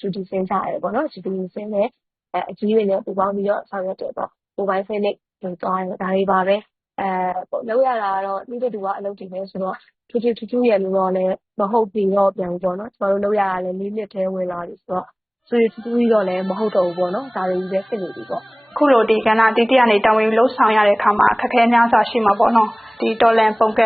duty ဆင်းကြရတယ်ပေါ့နော် duty ဆင်းတယ်အဲအကြီးတွေနဲ့ ပူပေါင်းပြီးတော့ ဆောင်ရွက်တယ်ပေါ့ mobile clinic တွေသွားတယ် ဒါတွေပါပဲ အဲပေါ့လောက်ရတာကတော့ဒီတူက အလုပ်တွေပဲဆိုတော့ ထူးထူးထူးထူးရလို့တော့လည်းမဟုတ်ပြီးတော့ပြန်ပေါ့နော် ကျမတို့လောက်ရတာလည်းလေးနှစ်တည်းဝင်လာပြီဆိုတော့ဆိုရထူးထူးတော့လည်း မဟုတ်တော့ဘူးပေါ့နော် ဒါတွေကြီးပဲ ဖြစ်နေပြီပေါ့ခုလိုဒီကဏ္ဍတီးတီးကနေ တာဝန်ယူလှုပ်ဆောင်ရတဲ့အခါမှာခက်ခဲများစွာရှိမှာပေါ့နော် ဒီတော်လန်ပုံကံ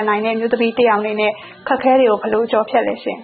နိုင်တဲ့မြို့သမီးတယောက်အနေနဲ့ခက်ခဲတွေကို ဘယ်လိုကြော်ဖြတ်လဲရှင်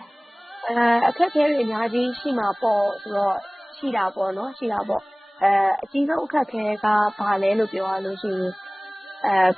အဲအခက်ခဲတွေ အများကြီးရှိမှာပေါ့ဆိုတော့ ရှိတာပေါ့နော်ရှိတာပေါ့အဲအကြီးဆုံးအခက်ခဲက ဘာလဲလို့ပြောရလို့ရှိရင်အဲ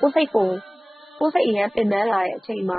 ကိုယ်စိတ်ကိုကိုယ်စိတ်အရင်ပင်ပန်းလာတဲ့အချိန်မှာ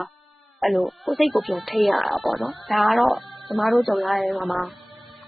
အဲ့လိုကိုယ်စိတ်ကိုပြန်ထိရတာပေါ့နော်ဒါကတော့ကျမတို့ကြုံရတဲ့နေရာမှာ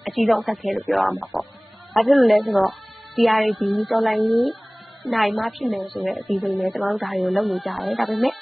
အကြီးဆုံးအခက်ခဲလို့ပြောရမှာပေါ့ဘာဖြစ်လို့လဲဆိုတော့ DRD တော်လိုင်းကြီးနိုင်မှဖြစ်မယ်ဆိုတဲ့အစီအစဉ်နဲ့ကျမတို့ဒါတွေကိုလုပ်နေကြတယ်ဒါပေမဲ့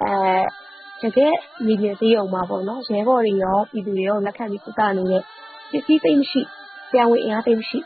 အဲတကယ်မီဒီယာသေးအောင်မှာပေါ့နော်ရဲဘော်တွေရောပြည်သူတွေရောလက်ခံပြီးကုသနေတဲ့ပစ္စည်းသိမရှိပြန်ဝင်အင်အားသိမရှိ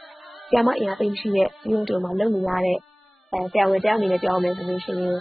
ဆရာမအင်အားသိမရှိတဲ့ဒီလိုတွေမှာလုပ်နေရတဲ့အဲ ဆရာဝန်တယောက်အနေနဲ့ ပြောရမယ်ဆိုလို့ရှိရင်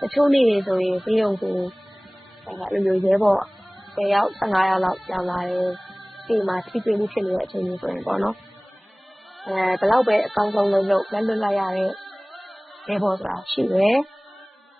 တချို့နေ့တွေဆိုရင်ပြီးတော့ကိုအဲလိုမျိုးရဲဘော်10ယောက်15ယောက်လောက်ကြောင်လာတယ်ဒီမှာ ထိတွေ့မှု ဖြစ်နေတဲ့အချိန်မျိုးဆိုရင်ပေါ့နော်အဲဘလောက်ပဲ အကောင်းဆုံးလုပ်လို့လက်လွတ်လိုက်ရတဲ့ ရဲဘော်ဆိုတာ ရှိတယ်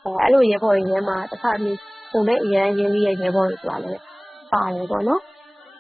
အဲအဲ့လို ရဲဘော်တွေထဲမှာတစ်ခါတည်းပုံနဲ့အရန်ရင်းပြီးရဲ့ ရဲဘော်တွေဆိုတာလည်း ပါတယ်ပေါ့နော်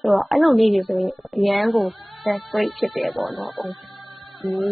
ဆိုတော့ အဲ့လိုနေနေဆိုရင် အရန်ကို desperate ဖြစ်တယ်ပေါ့နော်ဟို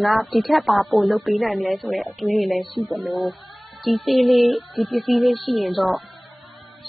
ငါ ဒီထက်ပါပို့လုပ်ပေးနိုင်တယ်ဆိုတဲ့ အတွေးတွေလည်း ရှိသလို ဒီစီးလေး ဒီပစ္စည်းလေး ရှိရင်တော့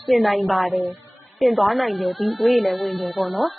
စင်နိုင်ပါတယ်စင်သွားနိုင်တယ် ဒီတွေးတွေလည်း ဝင်တယ်ပေါ့နော်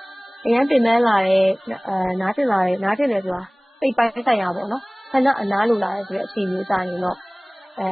အရန်ပြင်ပန်းလာတဲ့အဲနားကျင်လာတဲ့နားကျင်တယ်ဆိုတာ စိတ်ပိုင်းဆိုင်ရာပေါ့နော် ခဏ အနားလိုလာတဲ့ဆိုတဲ့ အချိန်မျိုးစာရင်တော့အဲ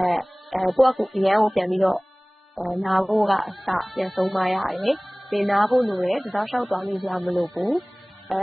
အဲကိုယ့်အကူအရန်ကို ပြန်ပြီးတော့အဲနာဖို့ကအစ ပြန်ဆုံးမရတယ်သင်နာဖို့လိုတယ်တခြားလျှောက်သွားနေကြမလို့ဘူးအဲ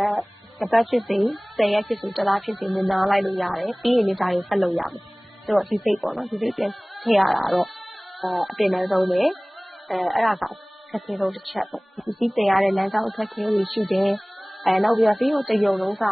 တစ်ပတ်ဖြစ်စေ10ရက်ဖြစ်စေတစ်လဖြစ်စေနနာလိုက်လို့ရတယ် ပြီးရင်လည်း ဒါတွေဆက်လုပ်ရမယ် ဆိုတော့ ဒီစိတ်ပေါ့နော်ဒီစိတ်ပြန်ထည့်ရတာတော့အဲအပြင်နှန်းဆုံးပဲ အဲအဲ့ဒါကခက်ခဲဆုံးတစ်ချက်ပေါ့ဒီစီးတင်ရတဲ့ လမ်းကြောင်း အခက်အခဲတွေ ရှိတယ်အဲနောက်ပြီးတော့ဒီကိုတရုံလုံးက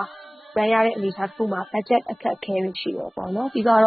ရန်ရတဲ့ အနေအထားတစ်ခုမှာ budget အခက်အခဲတွေ ရှိတယ်ပေါ့နော် ပြီးတော့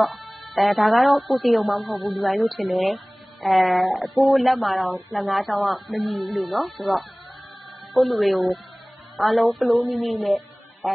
အဲဒါကတော့ ကိုစီယုံမှ မဟုတ်ဘူး လူတိုင်းလို့ထင်တယ်အဲကိုလက်မှာတော့လက်ငါးချောင်းကမမြည်ဘူးလို့နော်ဆိုတော့ ကိုလူတွေကို အားလုံးဖလိုးမိမိနဲ့အဲ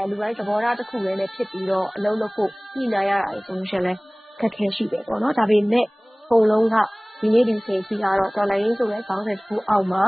လူတိုင်းသဘောထားတစ်ခုပဲနဲ့ ဖြစ်ပြီးတော့ အလုံးလုပ်ဖို့ ညှိနှိုင်းရတာဆိုလို့ရှိရင်လည်းခက်ခဲရှိတယ်ပေါ့နော်ဒါပေမဲ့ပုံလုံးက ဒီနေ့ဒီချိန်ကြီးကတော့ တော်လိုင်းရင်းဆိုတဲ့ ခေါင်းစဉ်တစ်ခုအောက်မှာ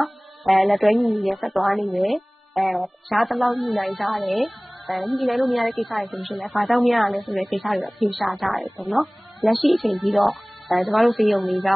အဲလက်တွဲညီညီနဲ့ ဆက်သွားနေတယ်အဲရှားတလောက် ညှိနှိုင်းကြတယ်အဲညှိနှိုင်းလို့ မရတဲ့ကိစ္စတွေဆိုလို့ရှိရင်လည်း ဘာကြောင့်မရလဲဆိုတဲ့ ကိစ္စတွေအဖြေရှာကြတယ်ပေါ့နော်လက်ရှိအချိန်ကြီးတော့အဲကျမတို့စေယုံတွေက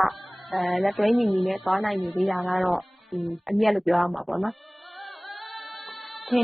အဲလက်တွဲညီညီနဲ့ သွားနိုင်နေသေးတာကတော့ အမြတ်လို့ ပြောရမှာပေါ့နော်ဒီ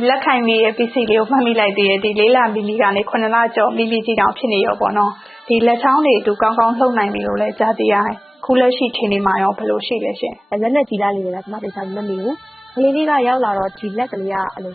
လက်ခံမိရဲ့ PC လေးကိုမှတ်မိလိုက်သေးတယ်ဒီလေးလမီလီကနေ9လကျော်မီလီကြီးတောင်ဖြစ်နေရောပေါ့နော်ဒီလက်ချောင်းတွေတူကောင်းကောင်းလှုပ်နိုင်ပြီလို့လည်းကြားသိရတယ်ခုလက်ရှိထင်နေမှာရောဘယ်လိုရှိလဲရှင်လက်လက်ကြီးလားလေးလားကျွန်မတေချာမမိဘူးကလေးလေးကရောက်လာတော့ဒီလက်ကလေးကအဲ့လို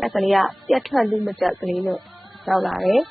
လက်ကလေးကပြတ်ထွက်လို့မတက်ကလေးလို့ရောက်လာတယ်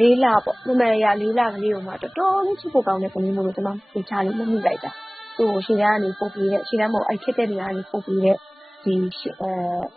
လေးလပေါ့မမေရလေးလကလေးကိုမှတော်တော်လေးချစ်ဖို့ကောင်းတဲ့ကလေးမျိုးလို့ကျွန်မတေချာလေးမမိလိုက်တာသူ့ကိုရှေ့တန်းကနေပို့ပြီးတဲ့ရှေ့တန်းမို့အဲ့ခက်တဲ့နေရာကနေပို့ပြီးတဲ့ဒီအဲ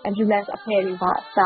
ambulance အဖွဲ့တွေကအစ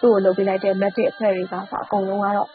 သူ့ကိုလုပ်ပေးလိုက်တဲ့ medic အဖွဲ့တွေကအစ အကုန်လုံးကတော့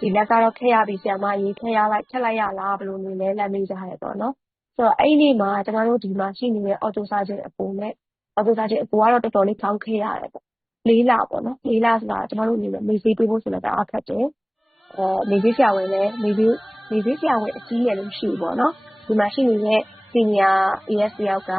ဒီလက်ကတော့ ခက်ရပြီဆရာမရေ ခက်ရလိုက်ဖြတ်လိုက်ရလား ဘယ်လိုနေလဲလက်မေးကြတယ်ပေါ့နော် ဆိုတော့ အဲ့ဒီနေ့မှာ ကျမတို့ ဒီမှာရှိနေတဲ့ auto surgeon အပူနဲ့ auto surgeon အပူကတော့ တော်တော်လေးကောင်းခဲ့ရတယ်ပေါ့လေးလပေါ့နော်လေးလဆိုတာ ကျမတို့အနေနဲ့ မေးဆေးပေးဖို့ဆိုတော့အားခက်တယ်အဲမေးဆေးဆရာဝန်လည်း မေးဆေးမေးဆေးဆရာဝန်အကြီးရလည်းရှိပေါ့နော် ဒီမှာရှိနေတဲ့ senior AS တယောက်က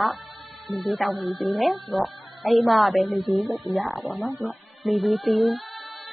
မေးဆေးတောင်းပေးတယ်ဆိုတော့အဲ့ဒီမှာပဲမေးဆေးလုပ်ပြရတာပေါ့နော်ဆိုတော့မေးဆေးပေး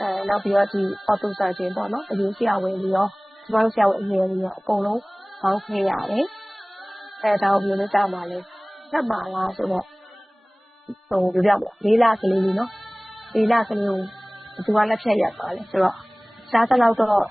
အဲနောက်ပြီးတော့ဒီ auto surgeon ပေါ့နော်အရင်ဆရာဝန်ကြီးရောကျမတို့ဆရာဝန်အငယ်ကြီးရောအကုန်လုံးပေါင်းခဲ့ရတယ်အဲဒါကိုဘယ်လိုလုပ်ကြမှာလဲဖြတ်မှာလားဆိုတော့ဟိုပြောပြမလားလေးလကလေးလေးနော်လေးလကလေးကိုဘယ်သူကလက်ဖြတ်ရပါလဲဆိုတော့ရှားသလောက်တော့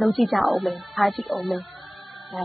လုံးကြည့်ကြအောင်မယ်ထားကြည့်အောင်မယ်အဲ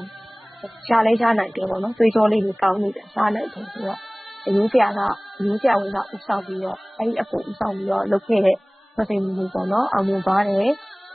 ရှားလေးရှားနိုင်တယ်ပေါ့နော်သွေးကြောလေးတွေကောင်းနေတယ်ရှားနိုင်တယ်ဆိုတော့အယူဆရာကအယူဆရာဝန်ကဥဆောင်ပြီးတော့အဲ့ဒီအကူဥဆောင်ပြီးတော့လုပ်ခဲ့တဲ့မသိမှုပေါ့နော်အောင်မြင်သွားတယ်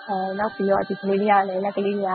အဲနောက်ပြီးတော့ဒီကလေးလေးကလည်းလက်ကလေးတွေက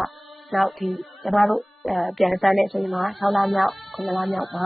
နောက်ဒီကျမတို့အဲပြန်ဆန်းတဲ့အချိန်မှာ6လမြောက်9လမြောက်မှာ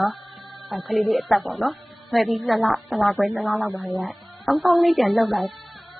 အဲကလေးလေးအသက်ပေါ့နော်ဖယ်ပြီး2လ2လခွဲ2လလောက်မှာရအောင်ကောင်းလေးပြန်လှုပ်လိုက်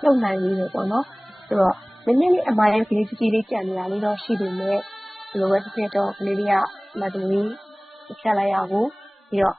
လှုပ်နိုင်လေးပေါ့နော်ဆိုတော့နည်းနည်းလေးအမားရဲ့ကလေးကြီးကြီးလေးကြံနေတာလေးတော့ရှိပေမဲ့ ဒီလိုပဲဖြစ်တော့ ကလေးလေးကမတူဘူးဖြတ်လိုက်ရဘူး ပြီးတော့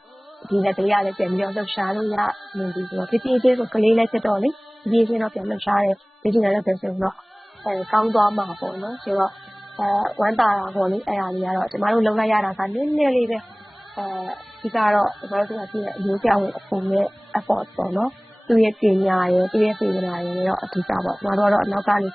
ဒီလက်ကလေးကလည်း ပြန်ပြီးတော့ လှုပ်ရှားလို့ရနေပြီဆိုတော့ ဖြည်းဖြည်းချင်းဆိုကလေးလည်းဖြစ်တော့လေ ဖြည်းဖြည်းချင်းတော့ ပြန်လှုပ်ရှားတယ်ဒီကျင်လည်းပဲဆိုတော့အဲကောင်းသွားမှာပေါ့နော် ဆိုတော့အဲဝမ်းတာတာပေါ့လေ အဲ့ဒါလေးကတော့ ကျမတို့ လုံလိုက်ရတာက နည်းနည်းလေးပဲအဲဒီကတော့ ကျမတို့ကရှိတဲ့ အရေးကြောင်းအပုံနဲ့ effort ပေါ့နော် သူရဲ့ပညာရယ် သူရဲ့စေတနာရယ်တော့အထူးကြပေါ့ ကျမတို့ကတော့ အနောက်ကနေ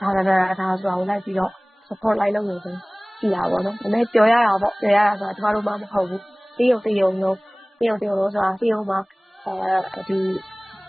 ဒါ ဒါ ဒါ ဒါ ဆိုတာကို လိုက်ပြီးတော့ support လိုက်လုပ်နေတယ် ကြည့်တာပေါ့နော်ဒါပေမဲ့ပြောရတာပေါ့ပြောရတာဆိုတာကျမတို့မှမဟုတ်ဘူးတေးရုံတေးရုံလုံးတေးရုံတေးရုံလုံးဆိုတာတေးရုံမှာအဲဒီ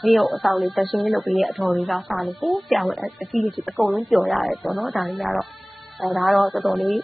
တေးရုံအဆောင်လေးတရှင်းလုပ်ပြီးတဲ့အထော်တွေကစားလို့ကိုဆရာဝန်အစီအစီအကုန်လုံးပြောရတယ်ပေါ့နော်ဒါလေးကတော့အဲဒါတော့တော်တော်လေး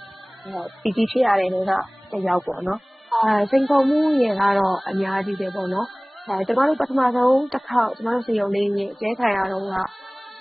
ပီတိဖြစ်ရတယ်လို့ကတယောက်ပေါ့နော်အဲစိန်ခေါ်မှုရကတော့အများကြီးပဲပေါ့နော်အဲကျမတို့ပထမဆုံးတစ်ခေါက်ကျမတို့စီယုံလေးရင်ကျဲခံရတော့က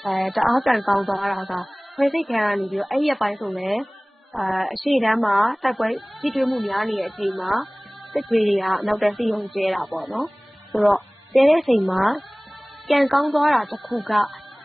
အဲတအားကန်ကောင်းသွားတာကခွဲစိတ်ခံရနေပြီးတော့အဲ့ရပိုင်းဆိုလည်းအာအ ရှိတန်းမှာ တိုက်ပွဲကြီးတွဲမှုများနေတဲ့အချိန်မှာ စစ်တွေတွေက နောက်တဲ့စီယုံကျဲတာပေါ့နော် ဆိုတော့ ကျဲတဲ့အချိန်မှာကန်ကောင်းသွားတာတစ်ခုက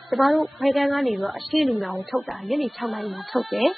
ကျမတို့ ခွဲကန်းကနေပြီးတော့ အရှိလူနာကိုထုတ်တာ ညနေ6နာရီမှာထုတ်တယ်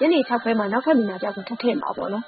ညနေ6ခွဲမှာ နောက်ထပ်လူနာကြောက်ကို ထပ်ထည့်မှာပေါ့နော်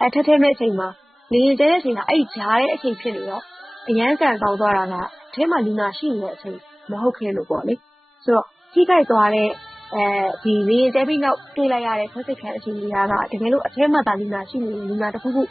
အဲထပ်ထည့်မဲ့အချိန်မှာ လေရင်ကျဲတဲ့အချိန်က အဲ့ကြားတဲ့အချိန်ဖြစ်နေတော့ အရန်ကန်ကောင်းသွားတာက အထဲမှာ လူနာရှိနေတဲ့အချိန် မဟုတ်ခဲလို့ပေါ့လေ ဆိုတော့ ထိခိုက်သွားတဲ့အဲဒီ လေရင်ကျဲပြီးနောက် တွေ့လိုက်ရတဲ့ ခွဲစိတ်ခံအချိန်ကြီးကတကယ်လို့ အထဲမှာသာ လူနာရှိနေလူနာတစ်ခုခု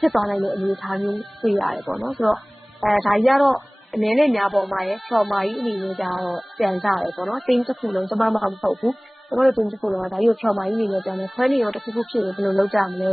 ဖြစ်သွားနိုင်တဲ့ အနေအထားမျိုး တွေ့ရတယ်ပေါ့နော် ဆိုတော့အဲဒါကြီးကတော့ အနည်းနဲ့များပေါ်မှာရဲ့ trauma ကြီးအနေနဲ့ကြတော့ ပြန်ကြတယ်ပေါ့နော်တင်းတစ်ခုလုံး ကျမမဟုတ်ဘူး ကျမတို့တင်းတစ်ခုလုံးက ဒါကြီးကို trauma ကြီးအနေနဲ့ ပြန်တယ် ခွဲနေရောတစ်ခုခုဖြစ်ရင် ဘယ်လိုလုပ်ကြမလဲ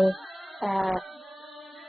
အဲ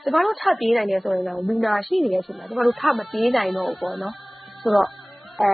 ကျမတို့ထပ်ပြေးနိုင်တယ်ဆိုရင်တော့လူနာရှိနေတဲ့အချိန်မှာ ကျမတို့ ထမပြေးနိုင်တော့ဘူးပေါ့နော် ဆိုတော့အဲ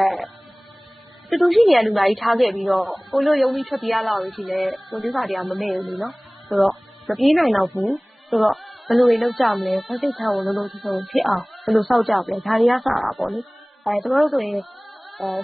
တူတူရှိနေတဲ့ လူနာကြီးထားခဲ့ပြီးတော့ ကိုယ်လွတ်ရုန်းပြီး ထွက်ပြေးရလောက်တဲ့အထိလည်း ကိုယ်ချင်းစာတရား မမေ့ဘူးလေနော်။ဆိုတော့ မပြေးနိုင်လောက်ဘူးဆိုတော့ ဘယ်လိုတွေ လုပ်ကြမလဲ။ခွဲစိတ်ခန်းကို လုံလုံခြုံခြုံဖြစ်အောင် ဘယ်လိုဆောက်ကြမလဲ။ဒါတွေက စတာပေါ့လေ။ကျမတို့ဆိုရင်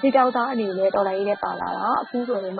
ဆေးကျောင်းသားအနေနဲ့ တော်လှန်ရေးထဲ ပါလာတာ။အခုဆိုရင်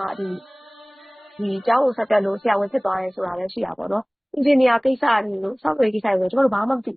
ကျောင်းကိုဆက်တက်လို့ ဆရာဝန်ဖြစ်သွားတယ် ဆိုတာပဲ ရှိတာပေါ့နော်။အင်ဂျင်နီယာကိစ္စတွေတို့၊ဆောက်လုပ်ရေးကိစ္စတွေဆို ကျမတို့ ဘာမှမသိဘူး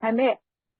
။ဒါပေမဲ့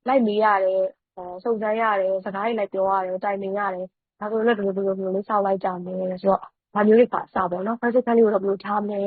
လိုက်မေးရတယ်။စုံစမ်းရတယ်။စကားတွေ လိုက်ပြောရတယ်။တိုင်ပင်ရတယ် ဒါဆိုလည်းဒီလိုဒီလိုဒီလိုလေးစောက်လိုက်ကြမယ်ဆိုတော့ ဒါမျိုးတွေကစပေါ့နော် physically ကိုတော့ ဘယ်လိုထားမလဲ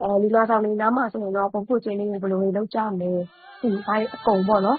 အဲလူနာဆောင်နေနားမှာဆိုရင်တော့ပုံပွချင်းလေးကို ဘယ်လိုလုပ်ကြမလဲဒီဘိုင်းအကုန်ပေါ့နော်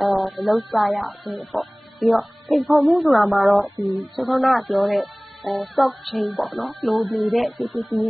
အဲလောက်ကြရဆိုပေါ့ ပြီးတော့ စိတ်ခေါ်မှုဆိုတာမှာတော့ဒီစောစောနာပြောတဲ့အဲ stock chain ပေါ့နော် လိုနေတဲ့ ပစ္စည်းတွေ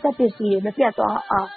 စက်ပစ္စည်းတွေ မပြတ်သွားအောင်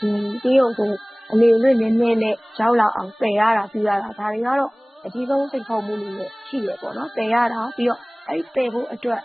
ဒီတေးရုံကို အလေလွတ်နည်းနည်းနဲ့ ရောက်လာအောင်ပယ်ရတာ ပြရတာ ဒါတွေကတော့ အကြီးဆုံး စိတ်ခေါ်မှုတွေနဲ့ ရှိရပေါ့နော်ပယ်ရတာ ပြီးတော့ အဲ့ပယ်ဖို့အတွက်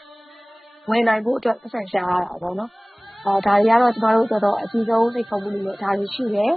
ဝင်နိုင်ဖို့အတွက်ပတ်စံရှာရတာပေါ့နော်အဲဒါတွေကတော့ ကျမတို့တော်တော်အကြီးဆုံး စိတ်ခေါ်မှုတွေနဲ့ ဒါတွေရှိတယ်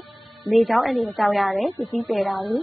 လေချောင်းအနေနဲ့ကြောက်ရတယ် ပစ္စည်းပယ်တာတွေ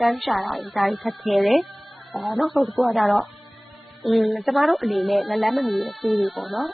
တန်းရှာတာတွေ ဒါတွေ ခက်ခဲတယ်အဲနောက်ဆုံးတစ်ခုကကြတော့อืมကျမတို့အနေနဲ့ လက်လက်မမီတဲ့ ဆေးတွေပေါ့နော်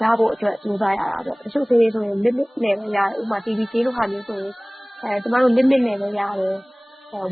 ရဖို့အတွက် ကြိုးစားရတာပေါ့ တချို့ဆေးတွေဆိုရင် limit နဲ့ပဲရတယ် ဥပမာ TB ဆေးလိုဟာမျိုးဆိုရင်အဲကျမတို့ limit နဲ့ပဲရတယ်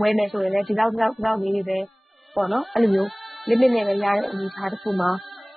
ဝယ်မယ်ဆိုရင်လည်း ဒီလောက် ဒီလောက်ဒီလောက်လေးတွေပဲ ပေါ့နော် အဲ့လိုမျိုး limit နဲ့ပဲရတဲ့ အနေအထားတစ်ခုမှာ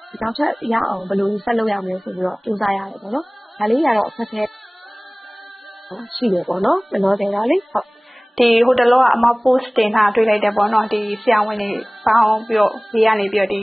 ဒီနောက်ထပ်ရအောင် ဘယ်လိုဆက်လုပ်ရမလဲဆိုပြီးတော့ ကြိုးစားရတယ်ပေါ့နော် ဒါလေးကတော့ အခက်အခဲရှိတယ်ပေါ့နော်မလို့တယ်တော့လေဟုတ်တဒီဟိုတလောက အမ post တင်ထားတွေ့လိုက်တယ်ပေါ့နော်ဒီဆရာဝန်တွေပေါင်းပြီးတော့ဒီကနေပြီးတော့ဒီ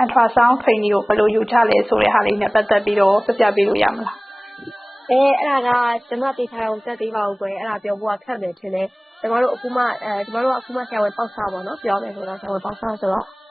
ultrasound training ကို ဘယ်လိုယူချလဲဆိုတဲ့ဟာလေးနဲ့ ပတ်သက်ပြီးတော့ ပြပြပေးလို့ရမလား အဲအဲ့ဒါက ကျမတေချာအောင်တက်သေးပါဘူးကွယ်အဲ့ဒါပြောဖို့က ခက်တယ်ထင်တယ် ကျမတို့ အခုမှအဲကျမတို့ကအခုမှဆရာဝန် ပေါက်စားပေါ့နော် ပြောမယ်ဆိုတော့ ဆရာဝန်ပေါက်စားဆိုတော့အဲ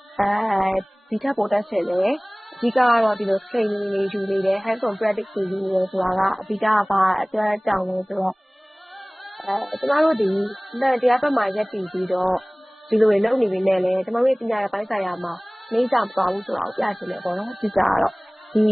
ဒီထက်ပိုတက်ချင်တယ် အဓိကကတော့ ဒီလို training တွေယူနေတယ် hands on practice တွေ ယူနေတယ်ဆိုတာက အဓိက ဘာအတွက်ကြောင့်လဲဆိုတော့အဲကျမတို့ဒီလက်တရားဘက်မှာရက်တည်ပြီးတော့ ဒီလိုတွေ လုပ်နေပြီနဲ့လေကျမတို့ပညာရေးပိုင်းဆိုင်ရာမှာနေကြမသွားဘူးဆိုတာကို ပြချင်တယ်ပေါ့နော် အဓိကကတော့ ဒီ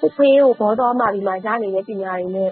စစ်ဖေးကို ဘောတော်မှဒီမှာကြားနေတဲ့ ပညာတွေနဲ့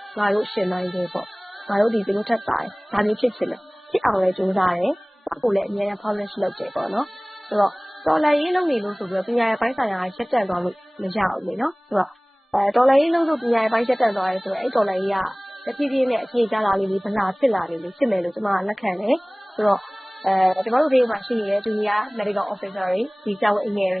ငါတို့ရှင်နိုင်တယ်ပေါ့ ငါတို့ဒီဒီလိုထက်ပါတယ် ဒါမျိုးဖြစ်ချင်တယ် ဖြစ်အောင်လည်း ကြိုးစားတယ်ဘာကိုလည်း အများကြီး polish လုပ်တယ်ပေါ့နော် ဆိုတော့ တော်လိုင်းရေးလုပ်နေလို့ဆိုပြီးတော့ပညာရေးပိုင်းဆိုင်ရာရှက်တန်သွားလို့မရဘူးလေနော်ဆိုတော့အဲတော်လိုင်းရေးလုပ်လို့ပညာရေးပိုင်းရှက်တန်သွားရဲဆိုတော့အဲ့တော်လိုင်းရေးကတဖြည်းဖြည်းနဲ့အခြေကြလာလေးလေးဗလာဖြစ်လာလေးလေးဖြစ်မယ်လို့ကျွန်မကလက်ခံတယ်ဆိုတော့အဲကျွန်တော်တို့ဒီမှာရှိနေတဲ့ junior medical officer တွေဒီကျောင်းအငယ်တွေ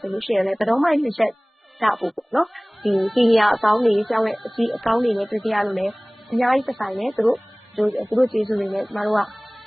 ဆိုလို့ရှိရင်လည်းဘယ်တော့မှလက်ချက်ကြဖို့ပေါ့နော်ဒီ senior အကောင်းတွေကျောင်းရဲ့အကြီးအကောင်းတွေနဲ့တွေ့ကြရလို့လည်းအများကြီးသက်ဆိုင်တယ်သူတို့သူတို့ကျေးဇူးတွေနဲ့ကျွန်တော်တို့က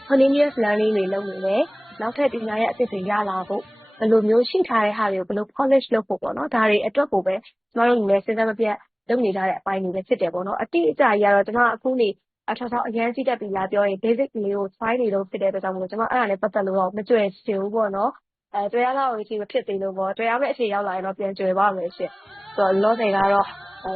continuous learning တွေလုပ်နေတယ်နောက်ထပ်ပညာရဲ့အသစ်တွေရလာဖို့ ဘယ်လိုမျိုး ရှိထားတဲ့ဟာတွေကို ဘယ်လို polish လုပ်ဖို့ပေါ့နော် ဒါတွေအတွက်ကိုပဲ ကျွန်တော်တို့လည်း စဉ်းစားမပြတ် လုပ်နေကြတဲ့ အပိုင်းတွေပဲ ဖြစ်တယ်ပေါ့နော် အတိအကျကြီးကတော့ ကျွန်တော်အခုနေ အထောက်ထောက်အရန်စီးတက်ပြီးလာပြောရင် basic လေးကို try နေလို့ဖြစ်တဲ့အတွက်ကြောင့်မလို့ ကျွန်မအဲ့ဒါနဲ့ ပတ်သက်လို့တော့ မကြွယ်ချင်ဘူးပေါ့နော်အဲတွေ့ရတော့အချိန်မဖြစ်သေးလို့ပေါ့တွေ့ရမယ့်အချိန် ရောက်လာရင်တော့ ပြန်ကြွယ်ပါမယ်ရှင့်ဆိုတော့လောဆယ်ကတော့အဲ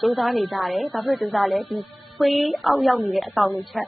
စူးစမ်းနေကြတယ် ဘာဖြစ်စူးစမ်းလဲ ဒီခွေးအောက်ရောက်နေတဲ့ အကောင်လေးချက်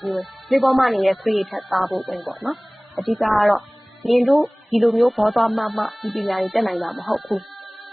ဒီလေးပေါ်မှာနေတဲ့ ခွေးထက် သားဖို့ပဲပေါ့နော် အဓိကကတော့ နင်တို့ ဒီလိုမျိုး ဘောသွားမှမှ ဒီပညာတွေတက်နိုင်တာမဟုတ်ဘူး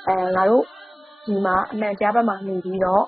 အဲငါတို့ ဒီမှာ အမှန်တရားဘက်မှာ နေပြီးတော့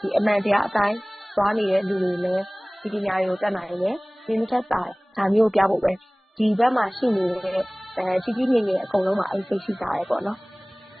ဒီအမှန်တရားအတိုင်း သွားနေတဲ့ လူတွေလည်း ဒီပညာတွေကိုတက်နိုင်တယ်ဒီမထက်တာဒါမျိုးပြဖို့ပဲ ဒီဘက်မှာ ရှိနေတဲ့အဲကြီးကြီးငယ်ငယ် အကုန်လုံးမှာ အဲ့စိတ် ရှိကြရဲပေါ့နော်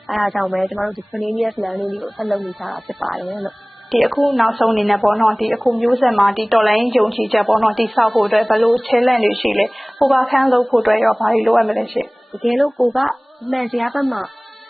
အဲအားကြောင့်ပဲ ကျမတို့ဒီ continuous learning တွေကို ဆက်လုပ်နေကြတာ ဖြစ်ပါတယ်လို့ ဒီအခုနောက်ဆုံးအနေနဲ့ပေါ့နော်ဒီအခုမျိုးဆက်မှာဒီတော်လိုင်းယုံကြည်ချက်ပေါ့နော်ဒီဆောက်ဖို့အတွက်ဘယ်လို challenge တွေရှိလဲဟိုဘာခန်းလုပ်ဖို့အတွက်ရောဘာတွေလိုအပ်မလဲရှင့်တကယ်လို့ကိုကမှန်တရားဘက်မှာ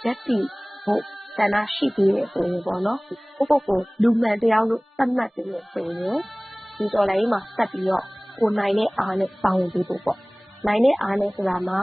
ရက်တည်ဖို့ဆန္ဒရှိသေးတယ်ဆိုရင်ပေါ့နော်ကိုကိုကိုလူမှန်တရားလို့သတ်မှတ်တယ်ဆိုရင်ဒီတော်လိုင်းမှာဆက်ပြီးတော့ကိုနိုင်တဲ့အားနဲ့ပေါင်းပြီးဖို့ပေါ့နိုင်တဲ့အားနဲ့ဆိုတာမှာ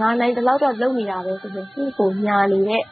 ငါနိုင်တဲ့လောက်တော့လုပ်နေတာပဲဆိုရင်ကိုကိုညာနေတဲ့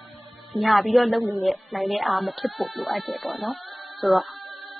ညာပြီးတော့လုပ်နေတဲ့နိုင်တဲ့အားမဖြစ်ဖို့လိုအပ်တယ်ပေါ့နော် ဆိုတော့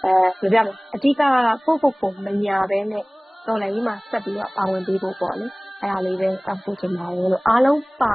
အဲပြပြမယ်အဓိကကကိုကိုကို မညာပဲနဲ့ တော်လိုင်းမှာ ဆက်ပြီးတော့ ပါဝင်ပြီးဖို့ပေါ့လေအဲ့ဒါလေးပဲ တောက်ဖို့ချင်ပါတယ်လို့အားလုံးပါ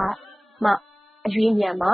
မှ အရွေးမြန်မှာ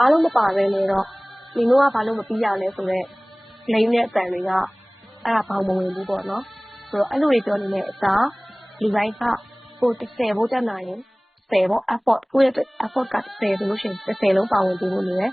အားလုံးမပါဘဲနဲ့တော့ဒီမျိုးကဘာလို့မပြီးရလဲဆိုတော့လိမ့်တဲ့အတန်တွေကအဲ့ဒါဘောင်မဝင်ဘူးပေါ့နော် ဆိုတော့ အဲ့လိုတွေ ပြောနေတဲ့အစားဒီဘိုင်းက ကို30ဖို့တက်နိုင်ရင်10ပေါ့ effort ကိုယ့်ရဲ့ effort က10ဆိုလို့ရှိရင်30လုံး ပါဝင်ပြီးဖို့လိုတယ်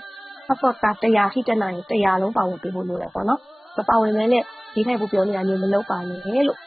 effort က100ထိတက်နိုင်ရင်100လုံး ပါဝင်ပြီးဖို့လိုတယ်ပေါ့နော် မပါဝင်မဲနဲ့ဒီထိုက်ဖို့ ပြောနေတာမျိုး မလုပ်ပါနဲ့လို့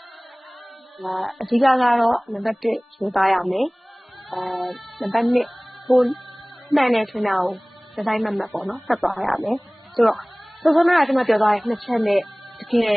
အဓိကကတော့ နံပါတ်1ရေးသားရမယ်အဲနံပါတ်2ကိုမှန်တယ်ထင်တာကိုဒီဇိုင်းမှတ်မှတ်ပေါ့နော်ဆက်သွားရမယ် ဆိုတော့ စောစောကကျွန်မပြောသွားတဲ့ နှစ်ချက်နဲ့ တကယ်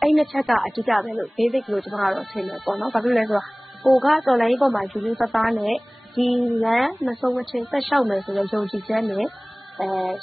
အဲ့နှစ်ချက်က အဓိကပဲလို့ basic လို့ ကျွန်မကတော့ ထင်တယ်ပေါ့နော် ဘာဖြစ်လဲဆိုတော့ ကိုကတော်လိုင်းပေါ်မှာယူယူသသားနဲ့ ဒီလမ်း မဆုံးမချင်း ဆက်လျှောက်မယ်ဆိုတော့ယုံကြည်ချက်နဲ့အဲ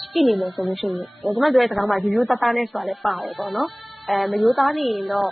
ရှိနေမယ်ဆိုလို့ရှိရင် ကျွန်မတို့ရဲ့စကားမှာယူယူသသားနဲ့ဆိုတာလည်း ပါတယ်ပေါ့နော်အဲမယူသားနေရင်တော့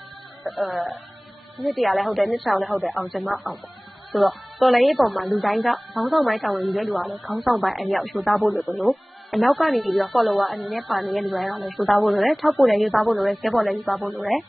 အဲနှစ်တရားလည်းဟုတ်တယ် နှစ်ချောင်းလည်းဟုတ်တယ်အောင်ကျွန်မအောင်ပေါ့ဆိုတော့ တော်လည်းရေးပေါ်မှာ လူတိုင်းက ခေါင်းဆောင်ပိုင်း တာဝန်ယူတဲ့လူကလည်း ခေါင်းဆောင်ပိုင်းအရာရှိုးသားဖို့လို့ဆိုလို့အနောက်ကနေပြီးတော့ follower အနေနဲ့ ပါနေတဲ့ လူတိုင်းကလည်းရှိုးသားဖို့လိုတယ် ထောက်ဖို့လည်းယူသားဖို့လိုတယ် share ဖို့လည်းယူသားဖို့လိုတယ်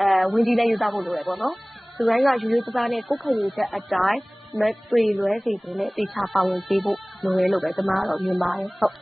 အဲဝင်ကြီးလည်းယူသားဖို့လိုတယ်ပေါ့နော်လူတိုင်းကယူယူသားနဲ့ ကိုယ်ခံယူချက်အတိုင်းမတွေ့လွဲစေခြင်းနဲ့တေချာပါဝင်ပေးဖို့ လိုရဲလို့ပဲ ကျွန်မကတော့မြင်ပါတယ်ဟုတ်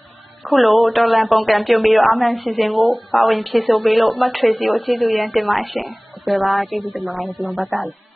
ခုလိုတော်လန်ပုံကံပြုံပြီးတော့အာမန်စီစဉ်ကိုပါဝင်ဖြည့်ဆို့ပေးလို့မထွေစီကိုကျေးဇူးရမ်းတင်ပါရှင်။ဒီပါကျေးဇူးတင်ပါတယ်ကျွန်တော်ဘက်ကလည်း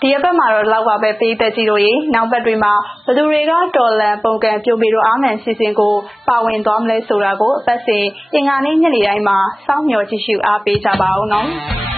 ဒီအပတ်မှာတော့လောက်ပါပဲပေးသက်ကြီးတို့ရေနောက်ပတ်တွေမှာဘယ်သူတွေကတော်လန်ပုံကံပြုံပြီးတော့အာမန်စီစဉ်ကိုပါဝင်သွားမလဲဆိုတာကိုအပတ်စဉ်အင်္ဂါနေ့ညနေတိုင်းမှာစောင့်မျှော်ကြည့်ရှုအားပေးကြပါဦးနော်။